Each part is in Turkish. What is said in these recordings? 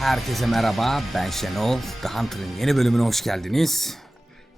Herkese merhaba, ben Şenol. The Hunter'ın yeni bölümüne hoş geldiniz.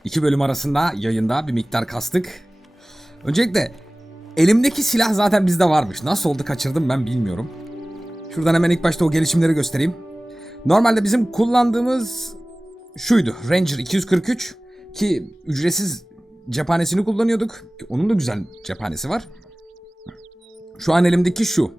İki bölüm arasında yayında bir miktar kastık. Öncelikle elimdeki silah zaten bizde varmış. Nasıl oldu kaçırdım ben bilmiyorum. Şuradan hemen ilk başta o gelişimleri göstereyim. Normalde bizim kullandığımız şuydu. Ranger 243 ki ücretsiz cephanesini kullanıyorduk. Onun da güzel cephanesi var. Şu an elimdeki şu.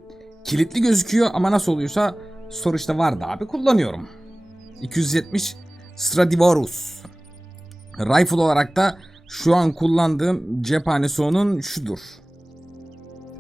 Kilitli gözüküyor ama nasıl oluyorsa storage'da vardı abi kullanıyorum. 270 Stradivarius. Rifle olarak da şu an kullandığım cephanesi onun şudur.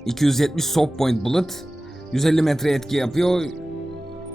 270 soft point bullet. 150 metre etki yapıyor.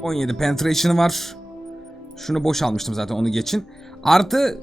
17 penetration'ı var. Şunu boş almıştım zaten onu geçin. Artı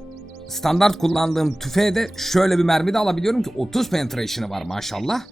standart kullandığım tüfeğe de şöyle bir mermi de alabiliyorum ki 30 penetration'ı var maşallah.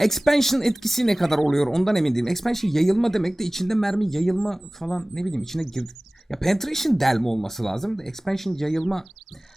Expansion etkisi ne kadar oluyor ondan emin değilim. Expansion yayılma demek de içinde mermi yayılma falan ne bileyim içine girdi. Ya penetration delme olması lazım expansion yayılma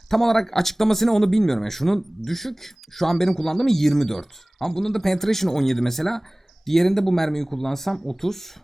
tam olarak açıklaması ne onu bilmiyorum. Yani şunun düşük şu an benim kullandığım 24. Ama bunun da penetration 17 mesela. Diğerinde bu mermiyi kullansam 30.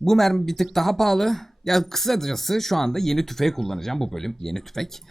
Bu mermi bir tık daha pahalı. Ya kısacası şu anda yeni tüfeği kullanacağım bu bölüm. Yeni tüfek.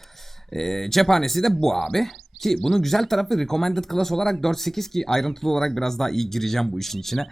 Ee, cephanesi de bu abi. Ki bunun güzel tarafı recommended class olarak 4.8 ki ayrıntılı olarak biraz daha iyi gireceğim bu işin içine.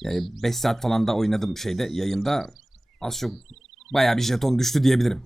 Yani 5 saat falan da oynadım şeyde yayında. Az çok bayağı bir jeton düştü diyebilirim.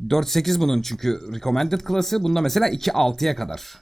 4.8 bunun çünkü recommended class'ı. Bunda mesela 2.6'ya kadar.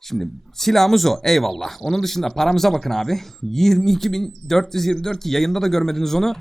Şimdi silahımız o. Eyvallah. Onun dışında paramıza bakın abi. 22.424 ki yayında da görmediniz onu.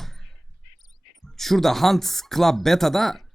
Şurada Hunt Club Beta'da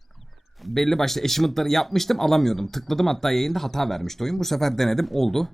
belli başlı achievement'ları yapmıştım alamıyordum. Tıkladım hatta yayında hata vermişti oyun. Bu sefer denedim oldu.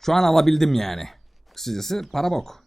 Şu an alabildim yani. Kısacası para bok.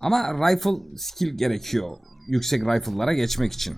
Ama rifle skill gerekiyor. Yüksek rifle'lara geçmek için.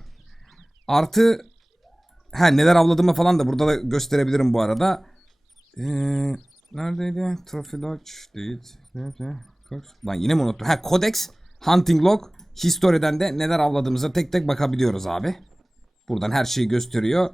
Artı ha neler avladığımı falan da burada da gösterebilirim bu arada. Ee, neredeydi? Trophy Lodge değil. Lan yine mi unuttum? Ha Codex, Hunting Log, History'den de neler avladığımıza tek tek bakabiliyoruz abi. Buradan her şeyi gösteriyor.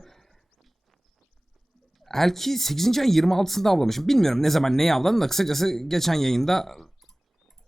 Belki 8. ayın 26'sında avlamışım. Bilmiyorum ne zaman neyi avladım da kısacası geçen yayında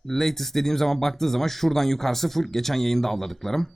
latest dediğim zaman baktığı zaman şuradan yukarısı full geçen yayında avladıklarım.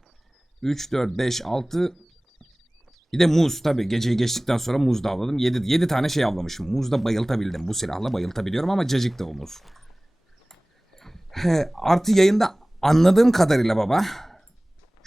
3, 4, 5, 6 bir de muz tabi geceyi geçtikten sonra muz da avladım. 7, 7 tane şey avlamışım. Muz da bayıltabildim. Bu silahla bayıltabiliyorum ama cacık da o muz. He, artı yayında anladığım kadarıyla baba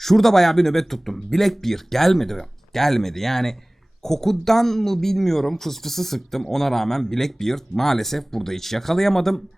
Şurada bayağı bir nöbet tuttum. Blackbeard gelmedi. Gelmedi yani. Kokudan mı bilmiyorum fısfısı sıktım. Ona rağmen Blackbeard maalesef burada hiç yakalayamadım.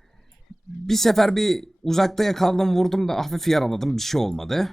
Bir sefer bir uzakta yakaladım vurdum da hafif yaraladım. Bir şey olmadı.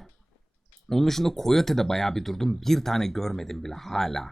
Onun dışında Coyote'de bayağı bir durdum. Bir tane görmedim bile hala.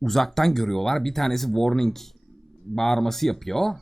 Uzaktan görüyorlar. Bir tanesi warning bağırması yapıyor.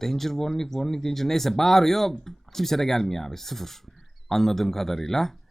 Danger warning warning danger neyse bağırıyor. Kimse de gelmiyor abi. Sıfır. Anladığım kadarıyla.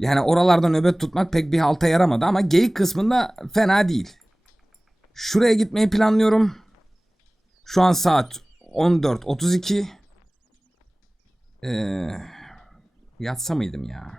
Yani oralarda nöbet tutmak pek bir halta yaramadı ama geyik kısmında fena değil. Şuraya gitmeyi planlıyorum. Şu an saat 14.32. Ee, yatsa mıydım ya?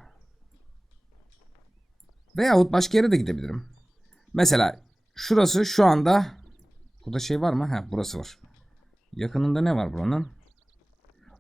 Veyahut başka yere de gidebilirim. Mesela şurası şu anda burada şey var mı? Ha burası var. Yakınında ne var buranın?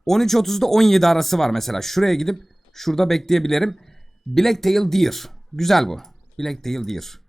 13.30'da 17 arası var mesela. Şuraya gidip şurada bekleyebilirim. Blacktail Deer. Güzel bu. Blacktail Deer.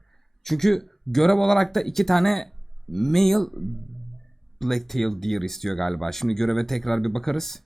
Çünkü görev olarak da iki tane male Blacktail Deer istiyor galiba. Şimdi göreve tekrar bir bakarız.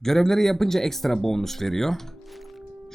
Görevleri yapınca ekstra bonus veriyor.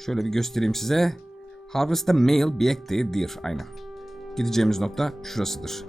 Şöyle bir göstereyim size. Harvest'ta male Blacktail Deer. Aynen. Gideceğimiz nokta şurasıdır.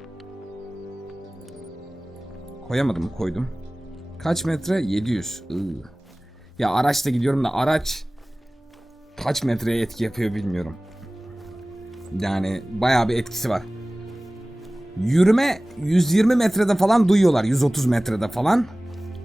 Koyamadım mı? Koydum. Kaç metre? 700. Iı. Ya araçla gidiyorum da araç kaç metreye etki yapıyor bilmiyorum. Yani bayağı bir etkisi var. Yürüme 120 metrede falan duyuyorlar. 130 metrede falan.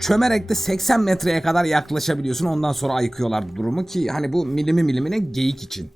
Çömerek de 80 metreye kadar yaklaşabiliyorsun. Ondan sonra ayıkıyorlar durumu ki hani bu milimi milimine geyik için.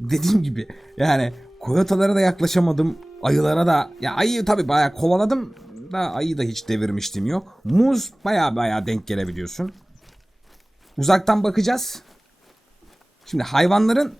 Dediğim gibi yani koyotalara da yaklaşamadım. Ayılara da ya ayı tabii bayağı kovaladım da ayı da hiç devirmiştim yok. Muz bayağı bayağı denk gelebiliyorsun. Uzaktan bakacağız. Şimdi hayvanların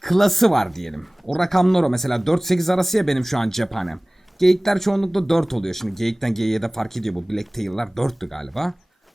klası var diyelim. O rakamlar o. Mesela 4-8 arası ya benim şu an cephanem. Geyikler çoğunlukla 4 oluyor. Şimdi geyikten geyiğe de fark ediyor bu. Blacktail'lar 4'tü galiba.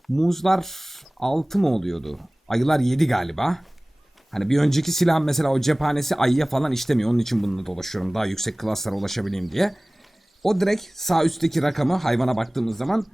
Muzlar 6 mı oluyordu? Ayılar yedi galiba. Hani bir önceki silah mesela o cephanesi ayıya falan işlemiyor. Onun için bununla dolaşıyorum. Daha yüksek klaslara ulaşabileyim diye. O direkt sağ üstteki rakamı hayvana baktığımız zaman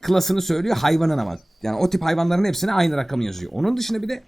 klasını söylüyor hayvanın ama. Yani o tip hayvanların hepsine aynı rakamı yazıyor. Onun dışında bir de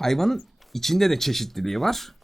hayvanın içinde de çeşitliliği var.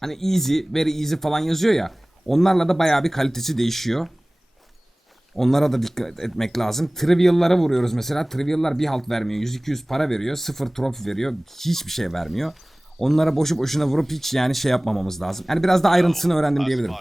Hani easy, very easy falan yazıyor ya. Onlarla da bayağı bir kalitesi değişiyor. Onlara da dikkat etmek lazım. Trivial'lara vuruyoruz mesela. Trivial'lar bir halt vermiyor. 100-200 para veriyor. Sıfır trofi veriyor. Hiçbir şey vermiyor. Onlara boşu boşuna vurup hiç yani şey yapmamamız lazım. Yani biraz da ayrıntısını öğrendim I diyebilirim.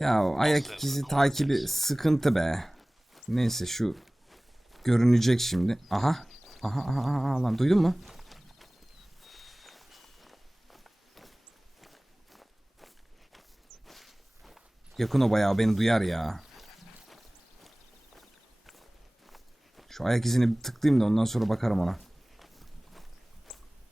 Ya ayak izi takibi sıkıntı be. Neyse şu görünecek şimdi. Aha. Aha aha, aha lan duydun mu? Yakın o bayağı beni duyar ya. Şu ayak izini bir tıklayayım da ondan sonra bakarım ona.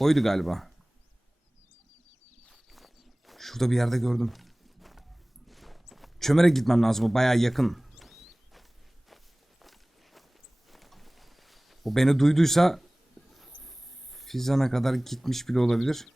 Oydu galiba. Şurada bir yerde gördüm. Çömerek gitmem lazım. O bayağı yakın. O beni duyduysa Fizan'a kadar gitmiş bile olabilir.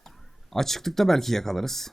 Açıklıkta belki yakalarız.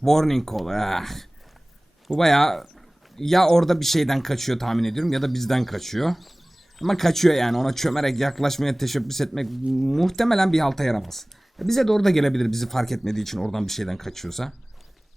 Warning call. Ah. Bu bayağı ya orada bir şeyden kaçıyor tahmin ediyorum ya da bizden kaçıyor. Ama kaçıyor yani ona çömerek yaklaşmaya teşebbüs etmek muhtemelen bir halta yaramaz. Ya Bize doğru da gelebilir bizi fark etmediği için oradan bir şeyden kaçıyorsa.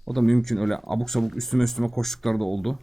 O da mümkün öyle abuk sabuk üstüme üstüme koştukları da oldu.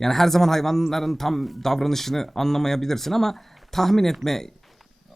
Yani her zaman hayvanların tam davranışını anlamayabilirsin ama tahmin etme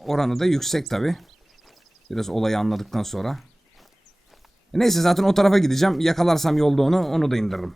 oranı da yüksek tabi. Biraz olayı anladıktan sonra. Neyse zaten o tarafa gideceğim. Yakalarsam yolda onu onu da indiririm.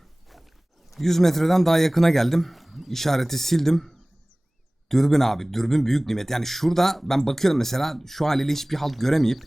100 metreden daha yakına geldim. İşareti sildim. Dürbün abi. Dürbün büyük nimet. Yani şurada ben bakıyorum mesela şu haliyle hiçbir halt göremeyip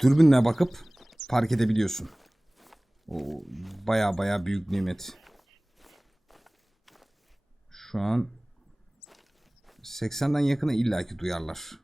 dürbünle bakıp fark edebiliyorsun. O baya baya büyük nimet. Şu an 80'den yakına illaki duyarlar.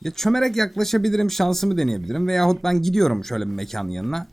Ya çömerek yaklaşabilirim, şansımı deneyebilirim veyahut ben gidiyorum şöyle bir mekanın yanına.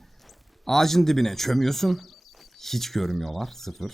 Ağacın dibine çömüyorsun. Hiç görmüyorlar, sıfır.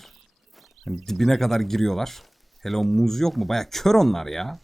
Yani dibine kadar giriyorlar. Hele o muz yok mu? Baya kör onlar ya.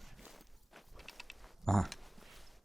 Aha.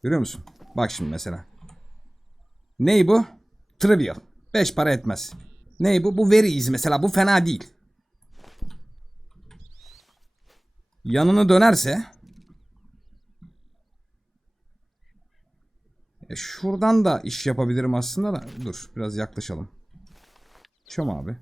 Görüyor musun? Bak şimdi mesela. Ney bu? Trivial. 5 para etmez. Ney bu? Bu very easy mesela. Bu fena değil. Yanını dönerse e şuradan da iş yapabilirim aslında da. Dur biraz yaklaşalım. Çöm abi.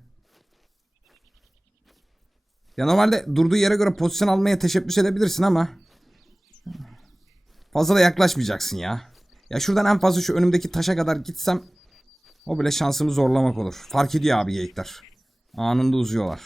Ya normalde durduğu yere göre pozisyon almaya teşebbüs edebilirsin ama fazla da yaklaşmayacaksın ya. Ya şuradan en fazla şu önümdeki taşa kadar gitsem o bile şansımı zorlamak olur. Fark ediyor abi geyikler. Anında uzuyorlar.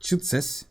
Çıt ses.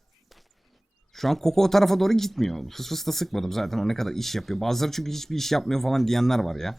Şu an Koko o tarafa doğru gitmiyor. Fıs fıs da sıkmadım zaten o ne kadar iş yapıyor. Bazıları çünkü hiçbir iş yapmıyor falan diyenler var ya.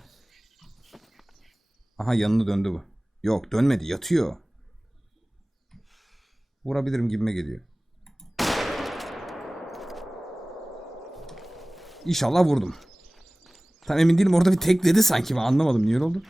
Aha yanını döndü bu. Yok dönmedi yatıyor. Vurabilirim gibime geliyor. İnşallah vurdum. Tam emin değilim orada bir tekledi sanki ben anlamadım niye oldu.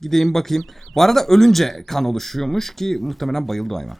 Gideyim bakayım. Bu arada ölünce kan oluşuyormuş ki muhtemelen bayıldı hayvan.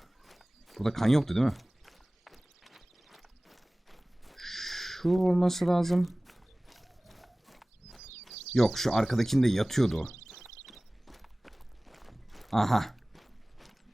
Burada kan yoktu değil mi? Şu olması lazım. Yok şu arkadakinde yatıyordu. Aha.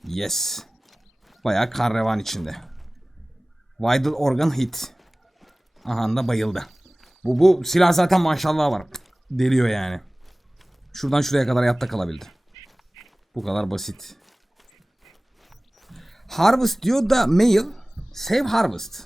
Yes. Bayağı kan revan içinde. Vital organ hit. Aha da bayıldı. Bu bu silah zaten maşallah var. Deliyor yani. Şuradan şuraya kadar hayatta kalabildi. Bu kadar basit. Harvest diyor da mail save harvest.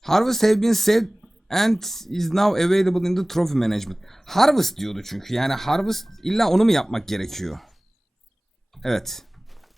Harvest have been saved and is now available in the trophy management. Harvest diyordu çünkü. Yani harvest illa onu mu yapmak gerekiyor? Evet.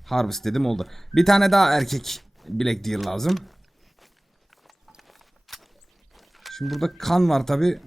Harvest dedim oldu. Bir tane daha erkek bilek deer lazım. Şimdi burada kan var tabi.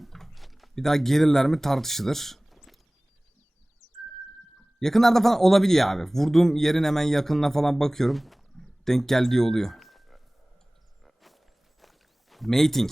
Bir daha gelirler mi tartışılır. Yakınlarda falan olabiliyor abi. Vurduğum yerin hemen yakınına falan bakıyorum. Denk geldiği oluyor. Mating.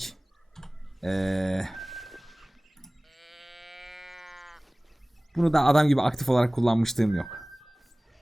Ee... Bunu da adam gibi aktif olarak kullanmışlığım yok.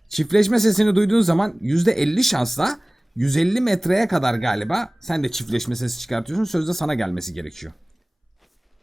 Çiftleşme sesini duyduğun zaman %50 şansla 150 metreye kadar galiba sen de çiftleşme sesi çıkartıyorsun. Sözde sana gelmesi gerekiyor.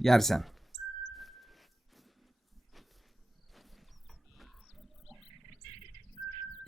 Yersen.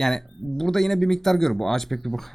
Yani burada yine bir miktar gör. Bu ağaç pek bir bak.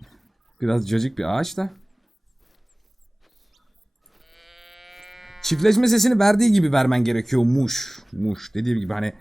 Biraz cacık bir ağaç da. Çiftleşme sesini verdiği gibi vermen gerekiyor. Muş. Muş. Dediğim gibi hani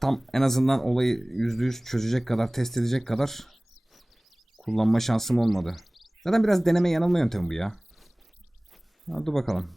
tam en azından olayı %100 çözecek kadar, test edecek kadar kullanma şansım olmadı. Zaten biraz deneme yanılma yöntemi bu ya. Hadi bakalım.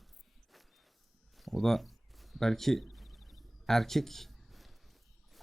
O da belki erkek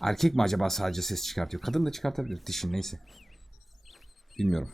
erkek mi acaba sadece ses çıkartıyor? Kadın da çıkartabilir. Dişin neyse. Bilmiyorum.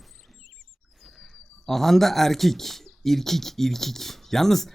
Ahanda erkek. İrkik, irkik. Yalnız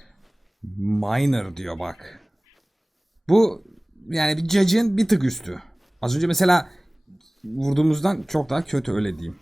minor diyor bak. Bu yani bir cacığın bir tık üstü. Az önce mesela vurduğumuzdan çok daha kötü öyle diyeyim.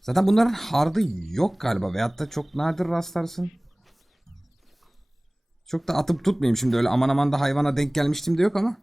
Zaten bunların hardı yok galiba veyahut da çok nadir rastlarsın. Çok da atıp tutmayayım şimdi öyle aman aman da hayvana denk gelmiştim de yok ama.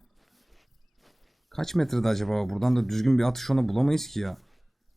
Kaç metrede acaba? Buradan da düzgün bir atış ona bulamayız ki ya.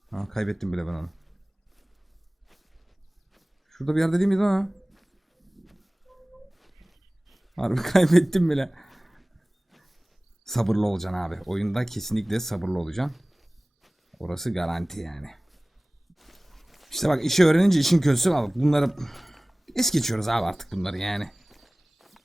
Ha kaybettim bile ben onu. Şurada bir yerde değil miydi ha? Harbi kaybettim bile. Sabırlı olacaksın abi. Oyunda kesinlikle sabırlı olacaksın. Orası garanti yani. İşte bak işi öğrenince işin kötüsü var. Bunları es geçiyoruz abi artık bunları yani.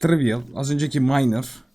Trivial. Az önceki minor.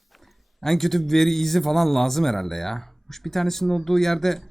En kötü very easy falan lazım herhalde ya. Hoş bir tanesinin olduğu yerde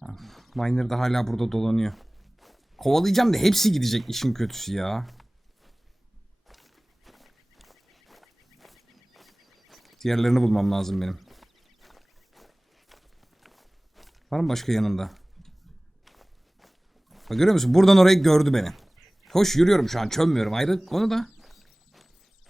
Ha, Minor da hala burada dolanıyor. Kovalayacağım da hepsi gidecek işin kötüsü ya. Diğerlerini bulmam lazım benim. Var mı başka yanında? Bak görüyor musun? Buradan orayı gördü beni. Hoş yürüyorum şu an çömmüyorum ayrı konu da.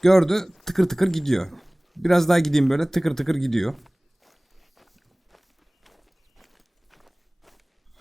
Gördü tıkır tıkır gidiyor. Biraz daha gideyim böyle tıkır tıkır gidiyor.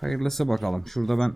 Hayırlısı bakalım. Şurada ben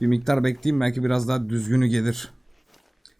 bir miktar bekleyeyim belki biraz daha düzgünü gelir.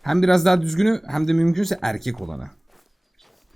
Hem biraz daha düzgünü hem de mümkünse erkek olanı.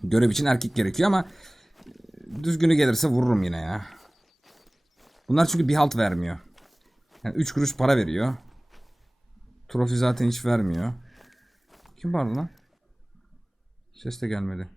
Görev için erkek gerekiyor ama e, düzgünü gelirse vururum yine ya. Bunlar çünkü bir halt vermiyor. Yani 3 kuruş para veriyor. Trofi zaten hiç vermiyor. Kim vardı lan? Ses de gelmedi.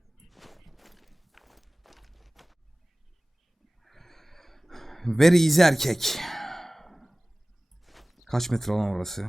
Very easy erkek. Kaç metre olan orası?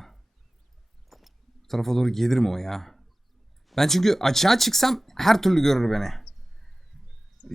Bu tarafa doğru gelir mi o ya? Ben çünkü açığa çıksam her türlü görür beni.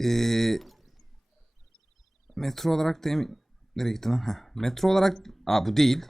Ee, metro olarak da emin... Nereye gitti lan? Heh. Metro olarak... Aa bu değil.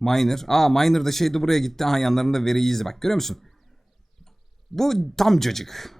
Minor. Aa Minor da şeydi buraya gitti. Aha yanlarında very easy. Bak görüyor musun? Bu tam cacık.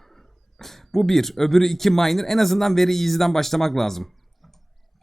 Bu bir. Öbürü iki minor. En azından very easy'den başlamak lazım.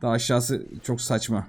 Daha aşağısı çok saçma.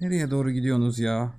Nereye doğru gidiyorsunuz ya?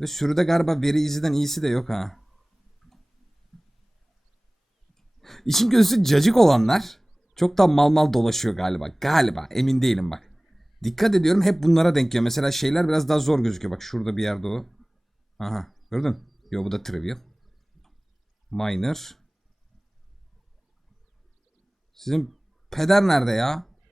Ve sürüde galiba veri iziden iyisi de yok ha. İşin kötüsü cacık olanlar çok da mal mal dolaşıyor galiba. Galiba emin değilim bak. Dikkat ediyorum hep bunlara denk geliyor. Mesela şeyler biraz daha zor gözüküyor. Bak şurada bir yerde o. Aha gördün. Yo bu da trivial. Minor. Sizin peder nerede ya?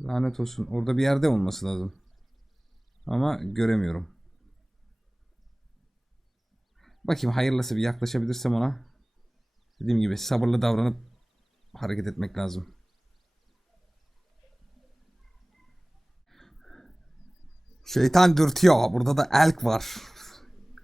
Lanet olsun. Orada bir yerde olması lazım. Ama göremiyorum. Bakayım hayırlısı bir yaklaşabilirsem ona. Dediğim gibi sabırlı davranıp hareket etmek lazım. Şeytan dürtüyor. Burada da elk var.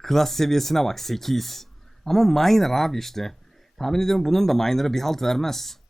Klas seviyesine bak 8. Ama minor abi işte. Tahmin ediyorum bunun da minor'ı bir halt vermez.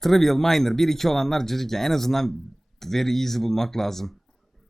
Trivial, minor, 1-2 olanlar cacık ya. En azından very easy bulmak lazım.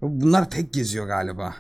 Bunlar tek geziyor galiba.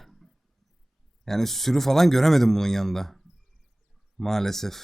Yani sürü falan göremedim bunun yanında. Maalesef.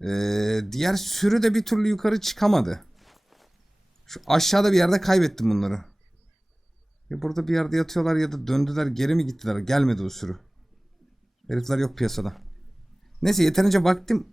Ee, diğer sürü de bir türlü yukarı çıkamadı. Şu aşağıda bir yerde kaybettim bunları. Ya burada bir yerde yatıyorlar ya da döndüler geri mi gittiler? Gelmedi o sürü. Herifler yok piyasada. Neyse yeterince vaktim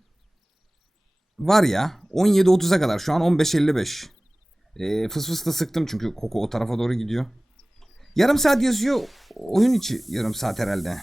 var ya 17.30'a kadar şu an 15.55. Ee, fıs fıs da sıktım çünkü koku o tarafa doğru gidiyor. Yarım saat yazıyor oyun içi yarım saat herhalde.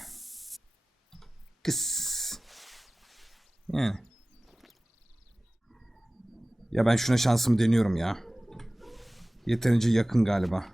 Kıs. Yani. Ya ben şuna şansımı deniyorum ya. Yeterince yakın galiba.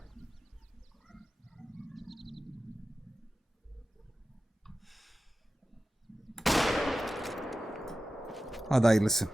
Hadi hayırlısı.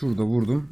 Şurada vurdum.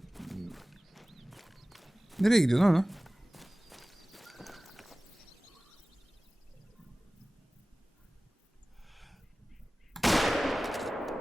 Nereye gidiyor lan?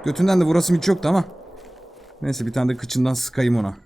Götünden de vurasım hiç yoktu ama. Neyse bir tane de kıçından sıkayım ona.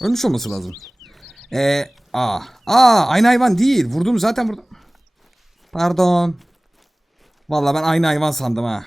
Ölmüş olması lazım. Eee aa. Aa aynı hayvan değil. Vurdum zaten vurdum. Pardon. Vallahi ben aynı hayvan sandım ha.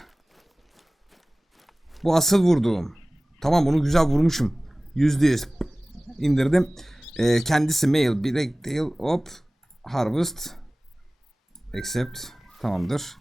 Bu asıl vurduğum. Tamam bunu güzel vurmuşum. Yüzde yüz. İndirdim. Ee, kendisi male. Black tail hop. Harvest. Accept. Tamamdır.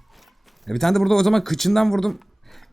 E bir tane de burada o zaman kıçından vurdum.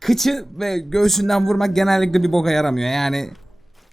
Kıçı ve göğsünden vurmak genellikle bir boka yaramıyor. Yani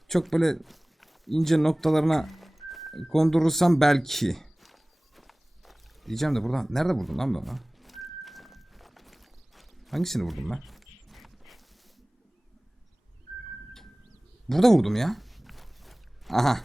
çok böyle ince noktalarına kondurursam belki. Diyeceğim de buradan. Nerede vurdum lan ben onu? Hangisini vurdum ben? Burada vurdum ya. Aha.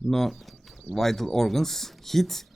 No vital organs. Hit.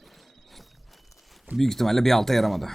Büyük ihtimalle bir alta yaramadı.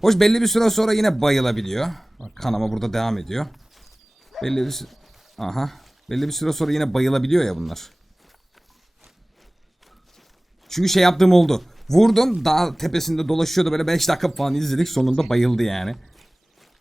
Hoş belli bir süre sonra yine bayılabiliyor. Bak kanama burada devam ediyor. Belli bir Aha. Belli bir süre sonra yine bayılabiliyor ya bunlar. Çünkü şey yaptığım oldu. Vurdum dağ tepesinde dolaşıyordu böyle 5 dakika falan izledik sonunda bayıldı yani.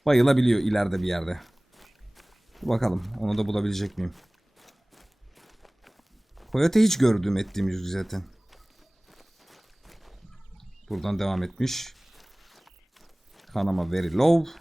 Bayılabiliyor ileride bir yerde. Bakalım onu da bulabilecek miyim? Coyote hiç gördüğüm ettiğim yüzü zaten. Buradan devam etmiş. Kanama very low.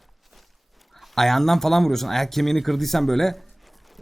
Ayağından falan vuruyorsun. Ayak kemiğini kırdıysan böyle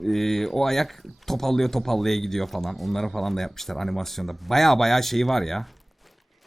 e, o ayak topallıyor topallaya gidiyor falan. Onlara falan da yapmışlar animasyonda. Baya baya şeyi var ya.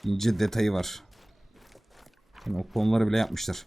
İnce detayı var. Yani o konuları bile yapmışlar.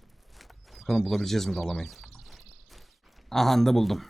Bakalım bulabileceğiz mi dalamayı. Aha da buldum.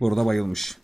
Burada bayılmış.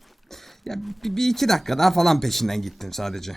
Ya bir, bir iki dakika daha falan peşinden gittim sadece.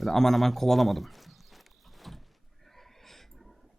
Böyle aman aman kovalamadım.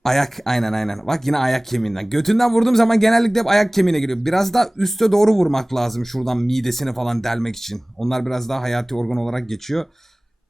Ayak aynen aynen. Bak yine ayak kemiğinden. Götünden vurduğum zaman genellikle hep ayak kemiğine giriyor. Biraz da üste doğru vurmak lazım şuradan midesini falan delmek için. Onlar biraz daha hayati organ olarak geçiyor.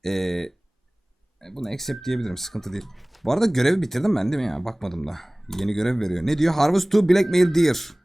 Ee, bunu accept diyebilirim sıkıntı değil. Bu arada görevi bitirdim ben değil mi ya? Bakmadım da. Yeni görev veriyor. Ne diyor? Harvest to Blackmail Deer.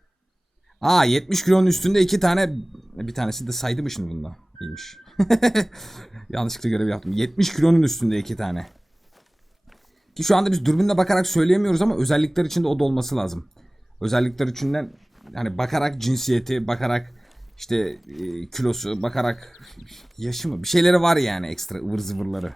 Aa 70 kilonun üstünde iki tane bir tanesi de saydı mı şimdi bunda? İyiymiş. Yanlışlıkla görev yaptım. 70 kilonun üstünde iki tane. Ki şu anda biz dürbünle bakarak söyleyemiyoruz ama özellikler içinde o da olması lazım. Özellikler içinden yani bakarak cinsiyeti, bakarak işte e, kilosu, bakarak yaşı mı? Bir şeyleri var yani ekstra ıvır zıvırları.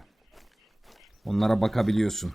Onlara bakabiliyorsun.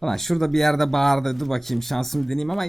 Ulan şurada bir yerde bağırdı. Dur bakayım şansımı deneyeyim ama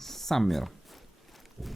sanmıyorum.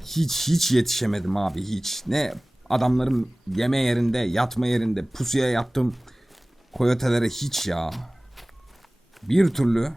Hiç hiç yetişemedim abi hiç. Ne adamların yeme yerinde, yatma yerinde, pusuya yattım. Koyotelere hiç ya. Bir türlü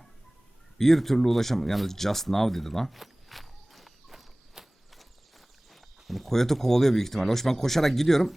bir türlü ulaşamadım. Yalnız just now dedi lan. Koyote kovalıyor büyük ihtimalle. Hoş ben koşarak gidiyorum.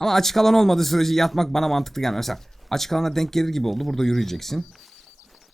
Ama açık alan olmadığı sürece yatmak bana mantıklı gelmiyor. Mesela açık alana denk gelir gibi oldu. Burada yürüyeceksin.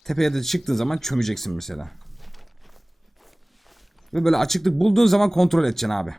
Tepeye de çıktığın zaman çömeceksin mesela. Ve böyle açıklık bulduğun zaman kontrol edeceksin abi.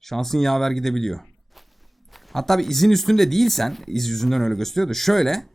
Şansın yaver gidebiliyor. Hatta bir izin üstünde değilsen, iz yüzünden öyle gösteriyor da şöyle,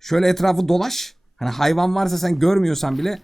şöyle etrafı dolaş. Hani hayvan varsa sen görmüyorsan bile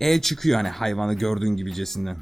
el çıkıyor hani hayvanı gördüğün gibicesinden.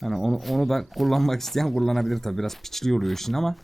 Hani onu, onu da kullanmak isteyen kullanabilir tabi biraz piçli oluyor işin ama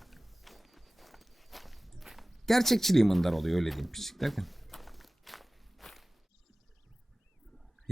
gerçekçiliği mındar oluyor öyle diyeyim piçlik derken.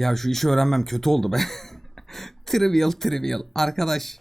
Ya şu işi öğrenmem kötü oldu be. trivial trivial arkadaş.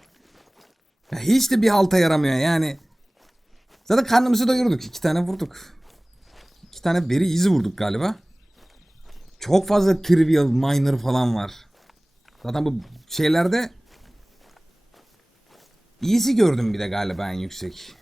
Ya hiç de bir halta yaramıyor yani. Zaten karnımızı doyurduk. iki tane vurduk. İki tane veri izi vurduk galiba. Çok fazla trivial minor falan var. Zaten bu şeylerde easy gördüm bir de galiba en yüksek.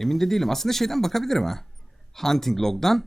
Emin de değilim. Aslında şeyden bakabilirim ha. Hunting log'dan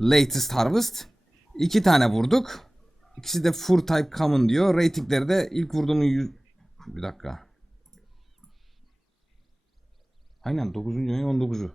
latest harvest iki tane vurduk. İkisi de full type common diyor. Ratingleri de ilk vurduğumun yüz... Bir dakika. Aynen 9. ayın 19'u.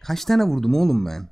Kaç tane vurdum oğlum ben?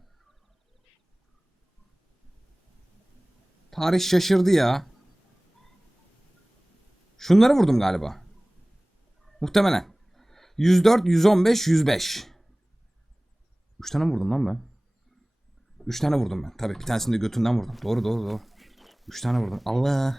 Tarih şaşırdı ya. Şunları vurdum galiba. Muhtemelen. 104, 115, 105. 3 tane vurdum lan ben. 3 tane vurdum ben. Tabii bir tanesini de götünden vurdum. Doğru doğru doğru. 3 tane vurdum. Allah.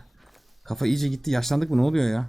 Kafa iyice gitti. Yaşlandık mı? Ne oluyor ya?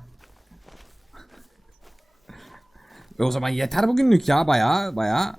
e o zaman yeter bugünlük ya. Baya baya.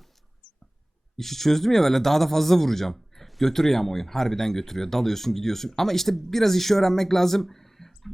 İşi çözdüm ya böyle daha da fazla vuracağım. Götürüyor ama oyun. Harbiden götürüyor. Dalıyorsun gidiyorsun. Ama işte biraz işi öğrenmek lazım.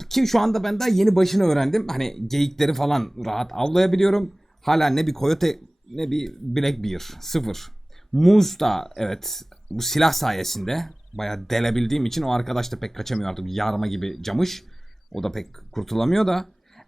Ki şu anda ben daha yeni başını öğrendim. Hani geyikleri falan rahat avlayabiliyorum. Hala ne bir coyote ne bir blackbear. Sıfır. Muz da evet bu silah sayesinde bayağı delebildiğim için o arkadaş da pek kaçamıyor artık. Yarma gibi camış. O da pek kurtulamıyor da.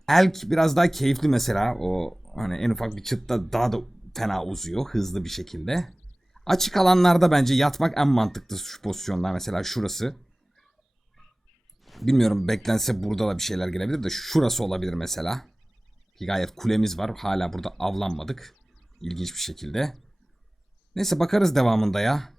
Elk biraz daha keyifli mesela. O hani en ufak bir çıtta daha da fena uzuyor hızlı bir şekilde. Açık alanlarda bence yatmak en mantıklı şu pozisyonlar. Mesela şurası. Bilmiyorum beklense burada da bir şeyler gelebilir de şurası olabilir mesela. Ki gayet kulemiz var. Hala burada avlanmadık. İlginç bir şekilde. Neyse bakarız devamında ya.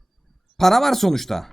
Para var sonuçta.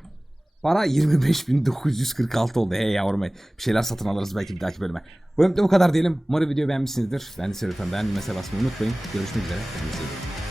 Para 25.946 oldu. Hey yavrum. Bir şeyler satın alırız belki bir dahaki bölüme. Bu bölümde bu kadar diyelim. Umarım videoyu beğenmişsinizdir. Ben de seviyorum. Beğendiğime basmayı unutmayın. Görüşmek üzere. Kendinize.